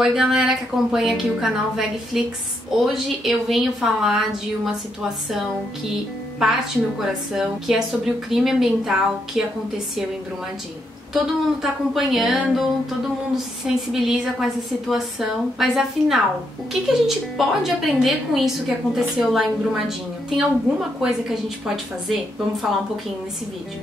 Oi galera que acompanha aqui o canal Vegflix. Hoje eu venho falar de uma situação que parte meu coração, que é sobre o crime ambiental que aconteceu em Brumadinho. Todo mundo está acompanhando, todo mundo se sensibiliza com essa situação, mas afinal, o que, que a gente pode aprender com isso que aconteceu lá em Brumadinho? Tem alguma coisa que a gente pode fazer? Vamos falar um pouquinho nesse vídeo.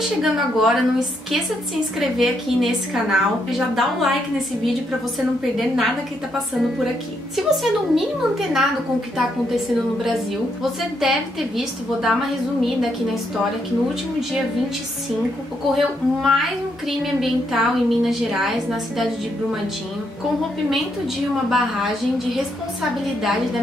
Chegando agora, não esqueça de se inscrever aqui nesse canal e já dá o like nesse vídeo para você não perder nada que tá passando por aqui. Se você é no mínimo antenado com o que tá acontecendo no Brasil, você deve ter visto, vou dar uma resumida aqui na história, que no último dia 25 ocorreu mais um crime ambiental em Minas Gerais, na cidade de Brumadinho, com o rompimento de uma barragem de responsabilidade da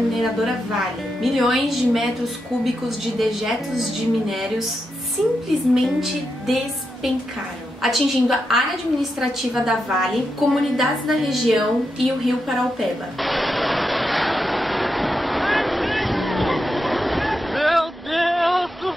mineradora Vale. Milhões de metros cúbicos de dejetos de minérios simplesmente despencaram, atingindo a área administrativa da Vale, comunidades da região e o rio Paraupeba.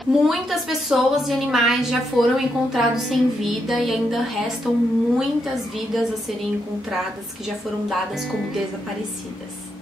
Muitas pessoas e animais já foram encontrados sem vida e ainda restam muitas vidas a serem encontradas que já foram dadas como desaparecidas.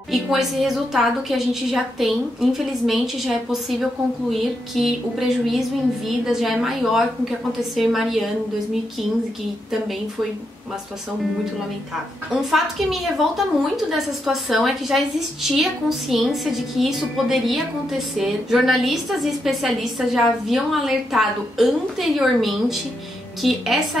E com esse resultado que a gente já tem, infelizmente já é possível concluir que o prejuízo em vidas já é maior com o que aconteceu em Mariana em 2015, que também foi uma situação muito lamentável. Um fato que me revolta muito dessa situação é que já existia consciência de que isso poderia acontecer. Jornalistas e especialistas já haviam alertado anteriormente que essa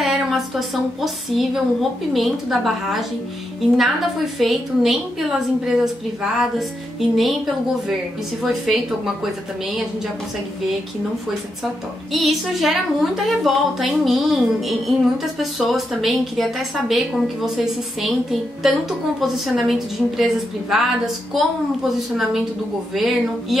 era uma situação possível, um rompimento da barragem e nada foi feito nem pelas empresas privadas e nem pelo governo. E se foi feito alguma coisa também, a gente já consegue ver que não foi satisfatório. E isso gera muita revolta em mim, em, em muitas pessoas também. Queria até saber como que vocês se sentem, tanto com o posicionamento de empresas privadas, como o posicionamento do governo. E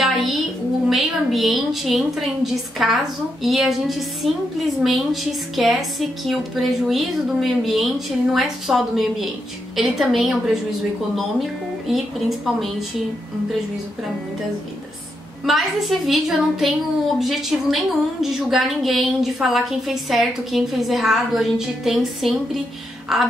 aí o meio ambiente entra em descaso e a gente simplesmente esquece esquece que o prejuízo do meio ambiente ele não é só do meio ambiente. Ele também é um prejuízo econômico e principalmente um prejuízo para muitas vidas. Mas nesse vídeo eu não tenho objetivo nenhum de julgar ninguém, de falar quem fez certo, quem fez errado. A gente tem sempre a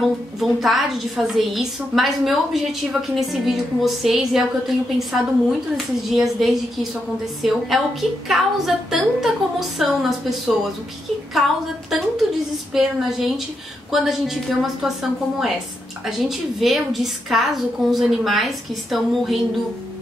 vontade de fazer isso, mas o meu objetivo aqui nesse vídeo com vocês, e é o que eu tenho pensado muito nesses dias desde que isso aconteceu, é o que causa tanta comoção nas pessoas, o que, que causa tanto desespero na gente quando a gente vê uma situação como essa. A gente vê o descaso com os animais que estão morrendo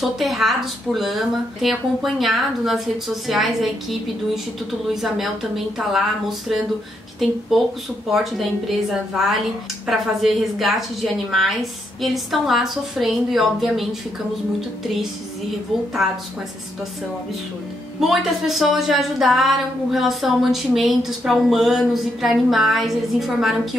soterrados por lama. Tem acompanhado nas redes sociais a equipe do Instituto Luiz Amel também está lá mostrando que tem pouco suporte da empresa Vale para fazer resgate de animais e eles estão lá sofrendo e obviamente ficamos muito tristes e revoltados com essa situação absurda. Muitas pessoas já ajudaram com relação a mantimentos para humanos e para animais. Eles informaram que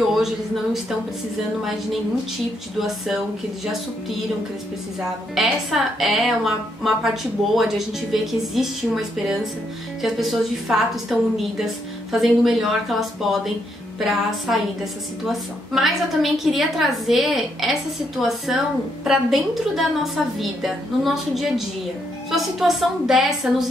hoje eles não estão precisando mais de nenhum tipo de doação, que eles já supriram o que eles precisavam. Essa é uma, uma parte boa de a gente ver que existe uma esperança, que as pessoas de fato estão unidas, fazendo o melhor que elas podem para sair dessa situação. Mas eu também queria trazer essa situação para dentro da nossa vida, no nosso dia a dia. Se situação dessa nos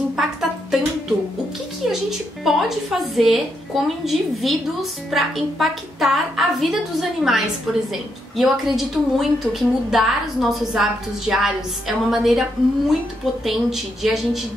impacta tanto, o que, que a gente pode fazer como indivíduos para impactar a vida dos animais, por exemplo? E eu acredito muito que mudar os nossos hábitos diários é uma maneira muito potente de a gente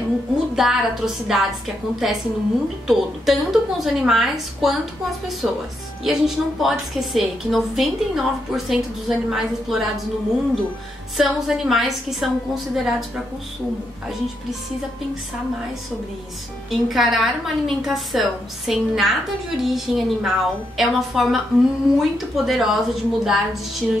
mudar atrocidades que acontecem no mundo todo, tanto com os animais quanto com as pessoas. E a gente não pode esquecer que 99% dos animais explorados no mundo são os animais que são considerados para consumo. A gente precisa pensar mais sobre isso. Encarar uma alimentação sem nada de origem animal é uma forma muito poderosa de mudar o destino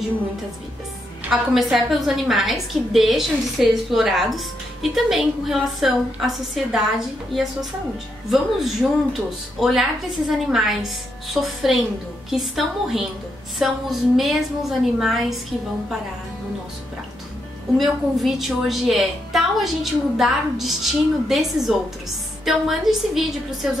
de muitas vidas. A começar pelos animais que deixam de ser explorados e também com relação à sociedade e à sua saúde. Vamos juntos olhar para esses animais sofrendo, que estão morrendo. São os mesmos animais que vão parar no nosso prato. O meu convite hoje é: tal a gente mudar o destino desses outros? Então mande esse vídeo para os seus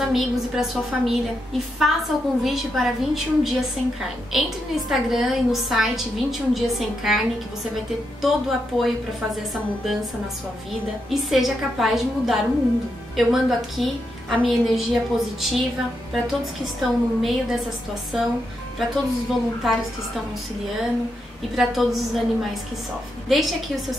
amigos e para sua família e faça o convite para 21 dias sem carne. Entre no Instagram e no site 21 dias sem carne que você vai ter todo o apoio para fazer essa mudança na sua vida e seja capaz de mudar o mundo. Eu mando aqui a minha energia positiva para todos que estão no meio dessa situação, para todos os voluntários que estão auxiliando e para todos os animais que sofrem. Deixe aqui os seus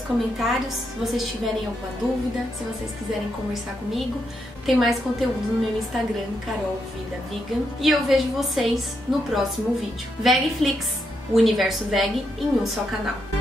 comentários se vocês tiverem alguma dúvida, se vocês quiserem conversar comigo. Tem mais conteúdo no meu Instagram, Carol Vida Vegan. E eu vejo vocês no próximo vídeo. Vegflix, o universo veg em um só canal.